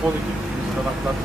vorsichtig, das ist ja nach Platz.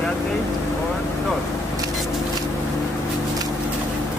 Fertig und los.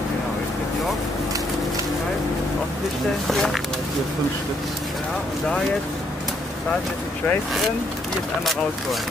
Genau, jetzt den Block. Auf den Tisch stellen hier. Hier fünf Stück. Genau, und da jetzt, da ist jetzt die Trace drin, die jetzt einmal rausholen.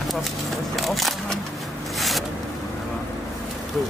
Einfach das hier aufmachen. So.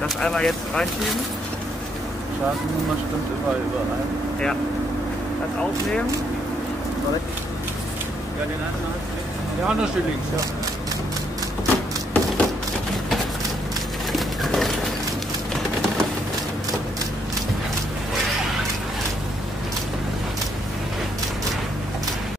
Das einmal jetzt reinschieben. Straßennummer stimmt überall überall. Ja. Das aufnehmen. Ja, den anderen hat Der andere steht links, ja.